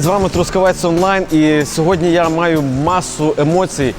З вами Трускавець Онлайн. І сьогодні я маю масу емоцій.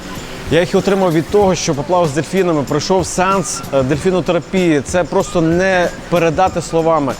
Я їх отримав від того, що поплав з дельфінами, пройшов сеанс е, дельфінотерапії. Це просто не передати словами.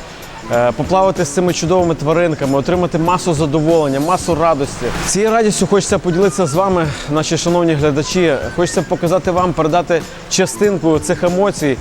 Е, Поплавати з цими чудовими тваринками, отримати масу задоволення, масу радості. Цією радістю хочеться поділитися з вами, наші шановні глядачі. Хочеться показати вам, передати частинку цих емоцій,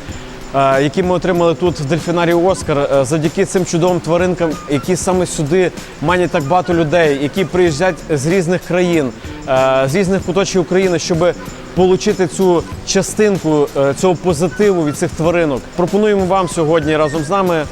які ми отримали тут в дельфінарії Оскар, е, завдяки цим чудовим тваринкам, які саме сюди манять так багато людей, які приїжджають з різних країн, е, з різних куточків України, щоб отримати цю частинку е, цього позитиву від цих тваринок. Пропонуємо вам сьогодні разом з нами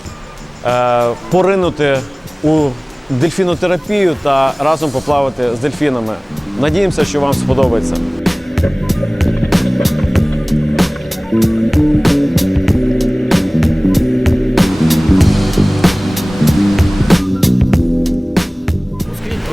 е, поринути у дельфінотерапію та разом поплавати з дельфінами. Надіємося, що вам сподобається.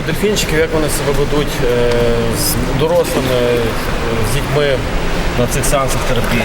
Дельфінчиків, як вони себе ведуть е, з дорослими, з дітьми на цих сеансах терапії.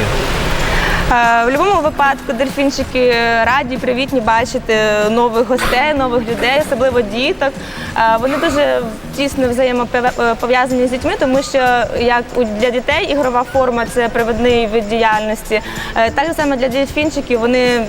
Е, В будь-якому випадку дельфінчики раді, привітні бачити нових гостей, нових людей, особливо діток. Е, Вони дуже тісно взаємопов'язані з дітьми, тому що як для дітей ігрова форма це приводний вид діяльності. Так само для дельфінчиків вони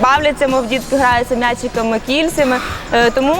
бавляться, мов дітки граються м'ячиками, кільцями. Е, Тому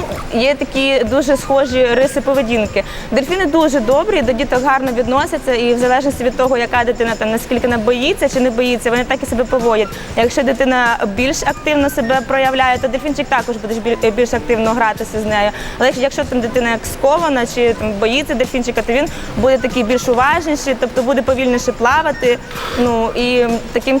є такі дуже схожі риси поведінки. Дельфіни дуже добрі, до діток гарно відносяться, і в залежності від того, яка дитина там наскільки вона боїться чи не боїться, вони так і себе поводять. Якщо дитина більш активно себе проявляє, то дельфінчик також буде більш активно гратися з нею. Але якщо там дитина як скована чи там боїться дельфінчика, то він буде такий більш уважніший, тобто буде повільніше плавати. Ну і таким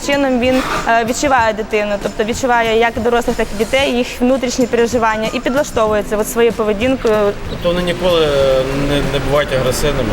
чином він е, відчуває дитину, тобто відчуває як дорослих, так і дітей, їх внутрішні переживання і підлаштовується от своєю поведінкою. Тобто вони ніколи не, не бувають агресивними.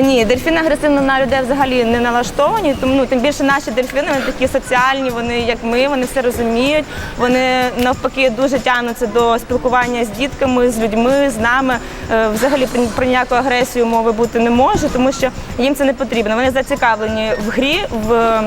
Ні, дельфіни агресивно на людей взагалі не налаштовані, тому ну тим більше наші дельфіни вони такі соціальні, вони як ми, вони все розуміють. Вони навпаки дуже тягнуться до спілкування з дітками, з людьми, з нами. Е, Взагалі про- про ніяку агресію мови бути не може, тому що їм це не потрібно. Вони зацікавлені в грі, в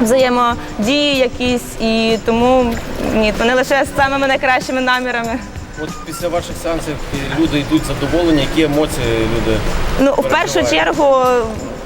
взаємодії якісь, і тому ні, вони лише з самими найкращими намірами. От після ваших сеансів люди йдуть задоволені, які емоції люди. Ну, в першу чергу,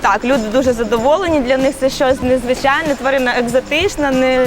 так, люди дуже задоволені. Для них це щось незвичайне, тварина екзотична, не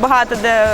багато де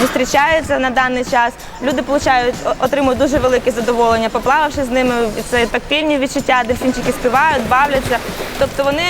зустрічаються на даний час. Люди получають, отримують дуже велике задоволення, поплававши з ними. Це тактильні відчуття, дельфінчики співають, бавляться. Тобто вони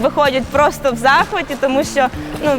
виходять просто в захваті, тому що ну,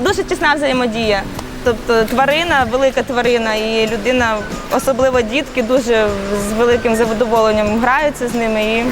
дуже тісна взаємодія. Тобто тварина, велика тварина, і людина, особливо дітки, дуже з великим задоволенням граються з ними і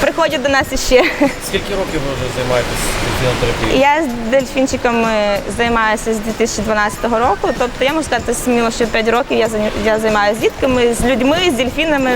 приходять до нас іще. Скільки років ви вже займаєтесь дельфінотерапією? Я з дельфінчиками займаюся з 2012 року. Тобто я можу сказати сміло, що 5 років я я займаюся з дітками, з людьми, з дельфінами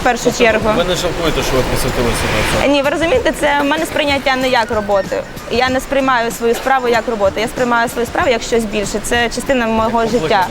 в першу чергу. Ви не жалкуєте, що ви присвятилися на це? Ні, ви розумієте, це в мене сприйняття не як роботи. Я не сприймаю свою справу як роботу. Я сприймаю свою справу як щось більше. Це частина мого життя.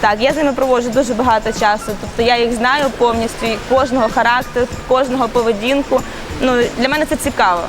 Так, я з ними проводжу дуже багато часу. Тобто я їх знаю повністю, кожного характеру, кожного поведінку. Ну для мене це цікаво.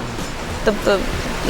Тобто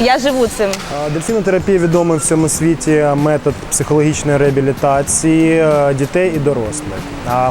я живу цим. Дельфінотерапія відомий в всьому світі метод психологічної реабілітації дітей і дорослих.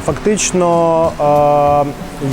Фактично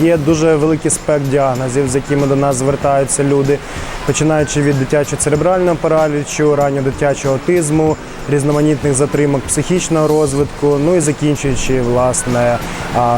є дуже великий спектр діагнозів, з якими до нас звертаються люди, починаючи від дитячого церебрального паралічу, ранньодитячого аутизму, різноманітних затримок психічного розвитку, ну і закінчуючи власне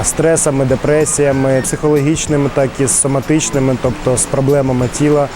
стресами, депресіями, психологічними, так і соматичними, тобто з проблемами тіла.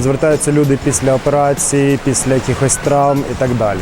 Звертаються люди після операції, після якихось травм і так далі.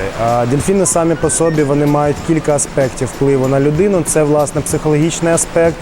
Дельфіни самі по собі вони мають кілька аспектів впливу на людину. Це власне психологічний аспект,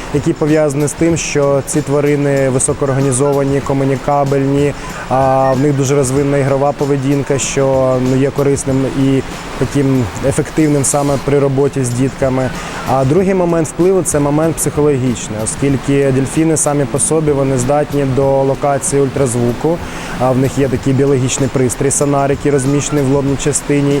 який пов'язаний з тим, що ці тварини високоорганізовані, комунікабельні, в них дуже розвинена ігрова поведінка, що ну, є корисним і таким ефективним саме при роботі з дітками. А другий момент впливу це момент психологічний, оскільки дельфіни самі по собі вони здатні до локації ультразвуку. А в них є такий біологічний пристрій сонар, який розміщений в лобній частині.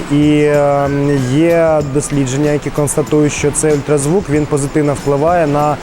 І е, є дослідження, які констатують, що цей ультразвук він позитивно впливає на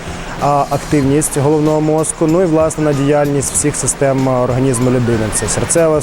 активність головного мозку, ну і власне на діяльність всіх систем організму людини. Це серцева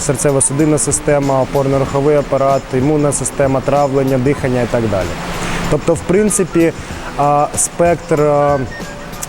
серцево-судинна система, опорно-руховий апарат, імунна система, травлення, дихання і так далі. Тобто, в принципі, спектр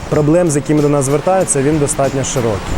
проблем, з якими до нас звертаються, він достатньо широкий.